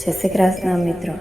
જય શ્રી કૃષ્ણ મિત્રો.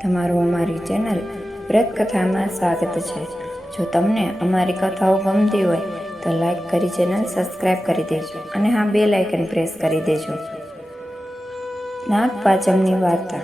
તમારું અમારી ચેનલ વ્રત કથામાં સ્વાગત છે. જો તમને અમારી કથાઓ ગમતી હોય, તો લાઈક કરી ચેનલ સબસ્ક્રાઈબ કરી દેજો અને હા બે લાઇકન પ્રેસ કરી દેજો. નાગ પાંચમની વાર્તા.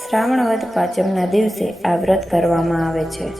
શ્રાવણ વદ પાંચમના દિવસે આ વ્રત કરવામાં આવે છે.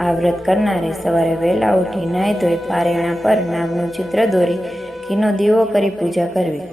આ વ્રત કરનારે સવારે વહેલા ઉઠી નાહી ધોઈ પારેણા પર નાગનું ચિત્ર દોરી ઘીનો દીવો કરી પૂજા કરવી.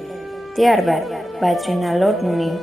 ત્યારબાદ બાજરીના લોટની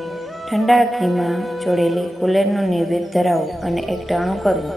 ઠંડા ઘીમાં જોડેલી કુલેરનું નૈવેદ્ય ધરાવવું અને એકટાણું કરવું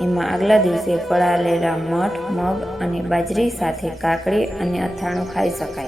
એમાં આગલા દિવસે ફળાલેલા મઠ, મગ અને બાજરી સાથે કાકડી અને અથાણું ખાઈ શકાય.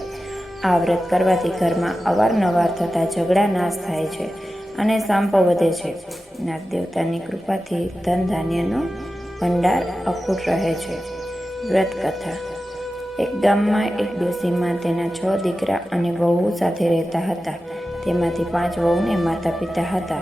આ વ્રત કરવાથી ઘરમાં અવારનવાર થતા ઝઘડા નાશ થાય છે અને સાંપો વધે છે. નાગદેવતાની કૃપાથી ધન ધાન્યનો ભંડાર અખૂટ રહે છે. વ્રત કથા. એક ગામમાં એક ડોસીમાં તેના છ દીકરા અને વહુ સાથે રહેતા હતા. તેમાંથી પાંચ વહુને માતા પિતા હતા.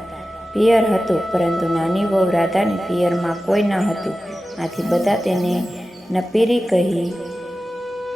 પિયર હતું, પરંતુ નાની વહુ રાધાને પિયરમાં કોઈ ન હતું. આથી બધા તેને નપીરી કહી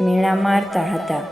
મીણા મારતા હતા.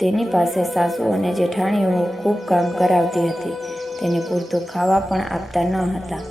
તેની પાસે સાસુ અને જેઠાણીઓ ખૂબ કામ કરાવતી હતી. તેને પૂરતું ખાવા પણ આપતા ન હતા.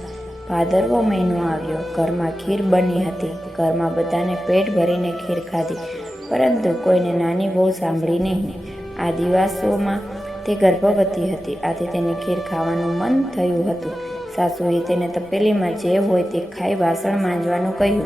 ભાદરવો મહિનો આવ્યો. ઘરમાં ખીર બની હતી. ઘરમાં બધાને પેટ ભરીને ખીર ખાધી, પરંતુ કોઈને નાની બહુ સાંભળી નહીં. આ દિવસોમાં તે ગર્ભવતી હતી. આથી તેને ખીર ખાવાનું મન થયું હતું. સાસુએ તેને તપેલીમાં જે હોય તે ખાઈ વાસણ માંજવાનું કહ્યું.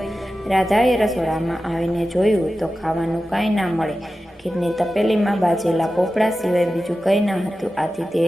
રાધાએ રસોડામાં આવીને જોયું તો ખાવાનું કાંઈ ના મળે. ખીરની તપેલીમાં બાજેલા પોપડા સિવાય બીજું કંઈ ન હતું. આથી તે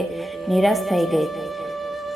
નિરાશ થઈ ગઈ.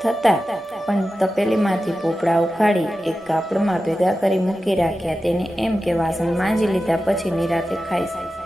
થતાં પણ તપેલીમાંથી પોપડા ઉખાડી એક કાપડમાં ભેગા કરી મૂકી રાખ્યા. તેને એમ કે વાસણ માંજી લીધા પછી નિરાતે ખાઈશ.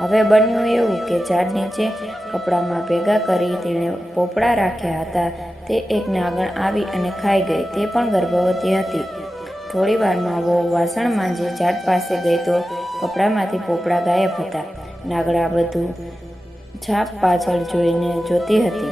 હવે બન્યું એવું કે ઝાડ નીચે કપડામાં ભેગા કરી તેણે પોપડા રાખ્યા હતા. તે એક નાગણ આવી અને ખાઈ ગઈ. તે પણ ગર્ભવતી હતી. થોડી વારમાં વહુ વાસણ માંજી ઝાડ પાસે ગઈ તો કપડામાંથી પોપડા ગાયબ હતા. નાગડા બધું છાપ પાછળ જોઈને જોતી હતી.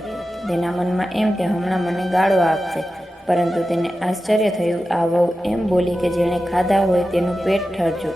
તેના મનમાં એમ કે હમણાં મને ગાળો આપશે. પરંતુ તેને આશ્ચર્ય થયું, આ વહુ એમ બોલી કે જેણે ખાધા હોય તેનું પેટ ઠરજો.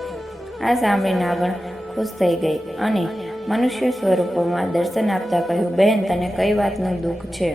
આ સાંભળી નાગણ ખુશ થઈ ગઈ અને મનુષ્ય સ્વરૂપમાં દર્શન આપતા કહ્યું, બહેન, તને કઈ વાતનું દુઃખ છે?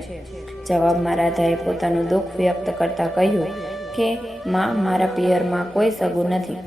જવાબમાં રાધાએ પોતાનું દુઃખ વ્યક્ત કરતા કહ્યું કે, માં, મારા પિયરમાં કોઈ સગું નથી,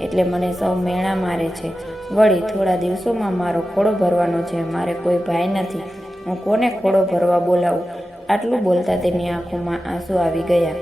એટલે મને સૌ મેણા મારે છે. વળી થોડા દિવસોમાં મારો ખોડો ભરવાનો છે, મારે કોઈ ભાઈ નથી. હું કોને ખોડો ભરવા બોલાવું? આટલું બોલતા તેની આંખોમાં આંસુ આવી ગયા.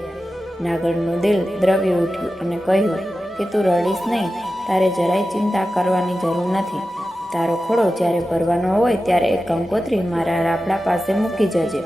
નાગરનું દિલ દ્રવ્ય ઉઠ્યું અને કહ્યું કે, તું રડીશ નહીં તારે જરાય ચિંતા કરવાની જરૂર નથી. તારો ખોડો જ્યારે ભરવાનો હોય ત્યારે એક કંકોત્રી મારા રાપડા પાસે મૂકી જજે.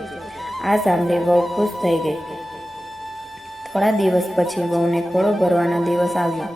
આ સાંભળી બહુ ખુશ થઈ ગઈ. થોડા દિવસ પછી વહુને ખોળો ભરવાનો દિવસ આવ્યો.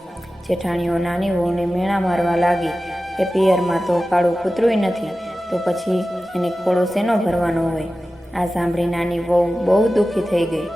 જેઠાણીઓ નાની વહુને મેણા મારવા લાગી કે પિયરમાં તો કાળું કૂતરું નથી, તો પછી એને ખોડો શેનો ભરવાનો હોય? આ સાંભળી નાની વહુ બહુ દુઃખી થઈ ગઈ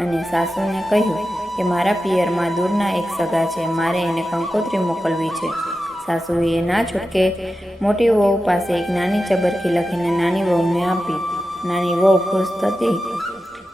અને સાસુને કહ્યું કે મારા પિયરમાં દૂરના એક સગા છે, મારે એને કંકોત્રી મોકલવી છે. સાસુએ ના છૂટકે મોટી વહુ પાસે એક નાની ચબરખી લખીને નાની વહુને આપી. નાની વહુ ખુશ થતી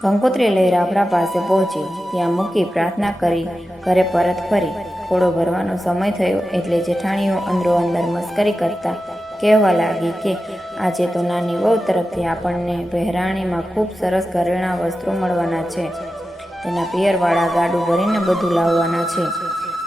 કંકોત્રી લઈ રાફડા પાસે પહોંચી. ત્યાં મૂકી પ્રાર્થના કરી, ઘરે પરત ફરી. ખોડો ભરવાનો સમય થયો એટલે જેઠાણીઓ અંદરો અંદર મસ્કરી કરતા કહેવા લાગી કે આજે તો નાની વહુ તરફથી આપણને પહેરાણીમાં ખૂબ સરસ ઘરેણા વસ્ત્રો મળવાના છે. તેના પિયરવાળા ગાડું ભરીને બધું લાવવાના છે.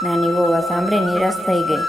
નાની વોવા સાંભળી નિરાશ થઈ ગઈ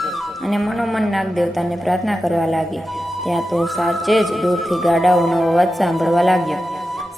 અને મનોમન નાગદેવતાને પ્રાર્થના કરવા લાગી. ત્યાં તો સાચે જ દૂરથી ગાડાઓનો અવાજ સાંભળવા લાગ્યો.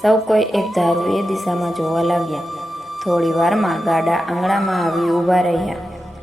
સૌ કોઈ એક ધારું એ દિશામાં જોવા લાગ્યા. થોડી વારમાં ગાડા આંગણામાં આવી ઊભા રહ્યા.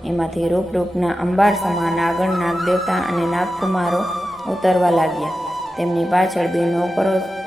એમાંથી રૂપરૂપના અંબાર સમાન નાગણ નાગદેવતા અને નાગકુમારો ઉતરવા લાગ્યા. તેમની પાછળ બે નોકરો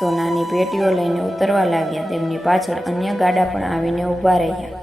સોનાની પેટીઓ લઈને ઉતરવા લાગ્યા. તેમની પાછળ અન્ય ગાડા પણ આવીને ઊભા રહ્યા.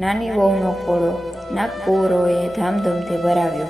નાની વહુનો ખોળો નાગપુરોએ ધામધૂમથી ભરાવ્યો.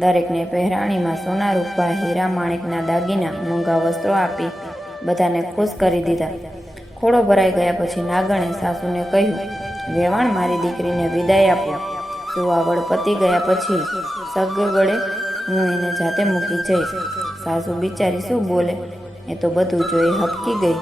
દરેકને પહેરાણીમાં સોના રૂપા હીરા માણેકના દાગીના, મોંઘા વસ્ત્રો આપી બધાને ખુશ કરી દીધા. ખોડો ભરાઈ ગયા પછી નાગણે સાસુને કહ્યું, વેવાણ મારી દીકરીને વિદાય આપો સુવાવડ પતી ગયા પછી સગવડે હું એને જાતે મૂકી જઈશ. સાસુ બિચારી શું બોલે? એ તો બધું જોઈ હપકી ગઈ.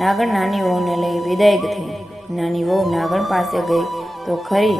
નાગણ નાની વહુને લઈ વિદાય થઈ. નાની વહુ નાગણ પાસે ગઈ તો ખરી,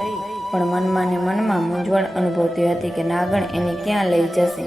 પણ મનમાં ને મનમાં મૂંઝવણ અનુભવતી હતી કે નાગણ એને ક્યાં લઈ જશે.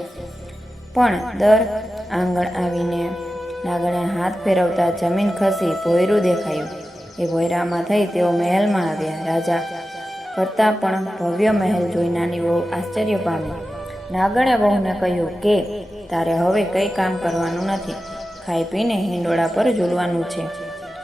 પણ દર આંગણ આવીને નાગણે હાથ ફેરવતા જમીન ખસી ભોયરું દેખાયું. એ ભોયરામાં થઈ તેઓ મહેલમાં આવ્યા. રાજા કરતાં પણ ભવ્ય મહેલ જોઈ નાની વહુ આશ્ચર્ય પામી. નાગણે વહુને કહ્યું કે, તારે હવે કંઈ કામ કરવાનું નથી. ખાઈ પીને હિંડોળા પર ઝૂલવાનું છે.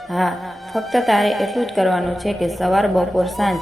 હા, ફક્ત તારે એટલું જ કરવાનું છે કે સવાર, બપોર, સાંજ.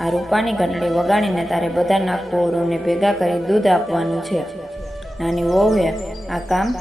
આ રૂપાની ઘંટડી વગાડીને તારે બધા નાગપોરોને ભેગા કરી દૂધ આપવાનું છે. નાની વહુએ આ કામ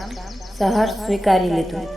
સહર સ્વીકારી લીધું.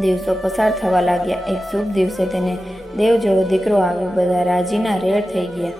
દિવસો પસાર થવા લાગ્યા. એક શુભ દિવસે તેને દેવ જેવો દીકરો આવ્યો. બધા રાજીના રેડ થઈ ગયા.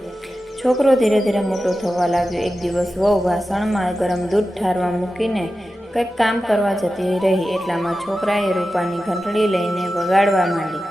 છોકરો ધીરે ધીરે મોટો થવા લાગ્યો. એક દિવસ વહુ વાસણમાં ગરમ દૂધ ઠારવા મૂકીને કંઈક કામ કરવા જતી રહી. એટલામાં છોકરાએ રૂપાની ઘંટડી લઈને વગાડવા માંડી.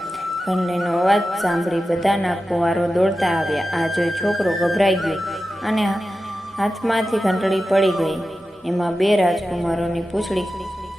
ઘંટડીનો અવાજ સાંભળી બધા કુંવારો દોડતા આવ્યા. આ જોઈ છોકરો ગભરાઈ ગયો અને હાથમાંથી ઘંટડી પડી ગઈ. એમાં બે રાજકુમારોની પૂંછડી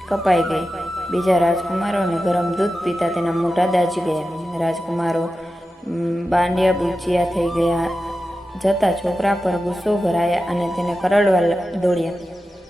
કપાઈ ગઈ. બીજા રાજકુમારોને ગરમ દૂધ પીતા તેના મોટા દાજી ગયા. રાજકુમારો બાંડિયા બુચિયા થઈ ગયા. જતા છોકરા પર ગુસ્સો ભરાયા અને તેને કરડવા દોડ્યા.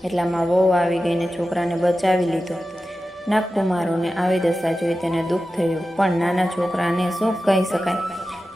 એટલામાં વહુ આવી ગઈને છોકરાને બચાવી લીધો. નાગકુમારોને આવી દશા જોઈ તેને દુઃખ થયું, પણ નાના છોકરાને શું કહી શકાય?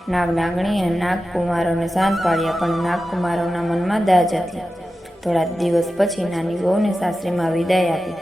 નાગ નાગણીએ નાગકુમારોને શાંત પાડ્યા, પણ નાગકુમારોના મનમાં દાજ હતી. થોડા દિવસ પછી નાની વહુને સાસરીમાં વિદાય આપી.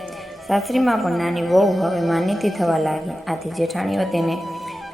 સાસરીમાં પણ નાની વહુ હવે માનીતી થવા લાગી. આથી જેઠાણીઓ તેને,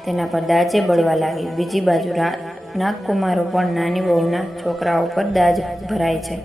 તેના પર દાજે બળવા લાગી. બીજી બાજુ રા- નાગકુમારો પણ નાની વહુના છોકરાઓ પર દાજ ભરાય છે.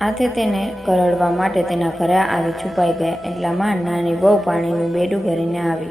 આથી તેને કરડવા માટે તેના ઘરે આવી છુપાઈ ગયા એટલામાં નાની બહુ પાણીનું બેડું ભરીને આવી.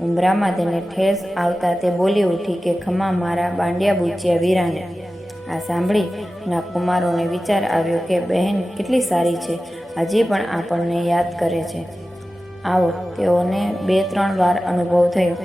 ઉંબરામાં તેને ઠેસ આવતા તે બોલી ઉઠી કે, ખમા મારા બાંડિયા બુચ્યા વીરાને આ સાંભળી નાગકુમારોને વિચાર આવ્યો કે, બહેન, કેટલી સારી છે. હજી પણ આપણને યાદ કરે છે. આવો તેઓને બે ત્રણ વાર અનુભવ થયો.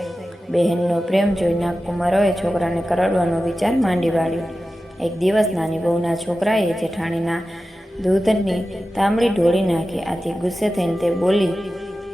બહેનનો પ્રેમ જોઈ નાગકુમારોએ છોકરાને કરડવાનો વિચાર માંડી વાળ્યો. એક દિવસ નાની બહુના છોકરાએ જેઠાણીના દૂધની તાંબડી ઢોળી નાખી. આથી ગુસ્સે થઈને તે બોલી,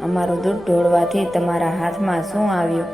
અમારું દૂધ ઢોળવાથી તમારા હાથમાં શું આવ્યું?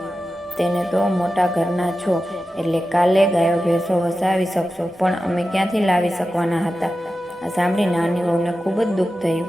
તેને તો મોટા ઘરના છો, એટલે કાલે ગાયો, ભેંસો વસાવી શકશો, પણ અમે ક્યાંથી લાવી શકવાના હતા? આ સાંભળી નાની વહુને ખૂબ જ દુઃખ થયું.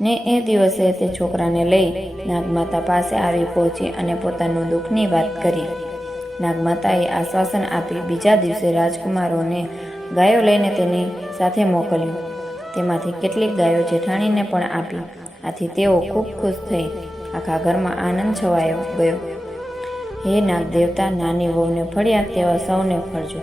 ને એ દિવસે તે છોકરાને લઈ નાગમાતા પાસે આવી પહોંચી અને પોતાનું દુઃખની વાત કરી. નાગમાતાએ આશ્વાસન આપી બીજા દિવસે રાજકુમારોને ગાયો લઈને તેની સાથે મોકલ્યું. તેમાંથી કેટલીક ગાયો જેઠાણીને પણ આપી. આથી તેઓ ખૂબ ખુશ થઈ. આખા ઘરમાં આનંદ છવાયો ગયો. હે નાગદેવતા, નાની વહુને ફળ્યા તેવા સૌને ફળજો.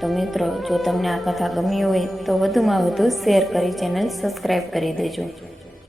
તો મિત્રો, જો તમને આ કથા ગમી હોય તો વધુમાં વધુ શેર કરી ચેનલ સબસ્ક્રાઈબ કરી દેજો.